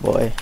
boy.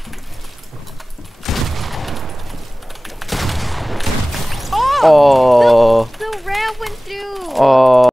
Oh! Oh, The, the ram went through! oh.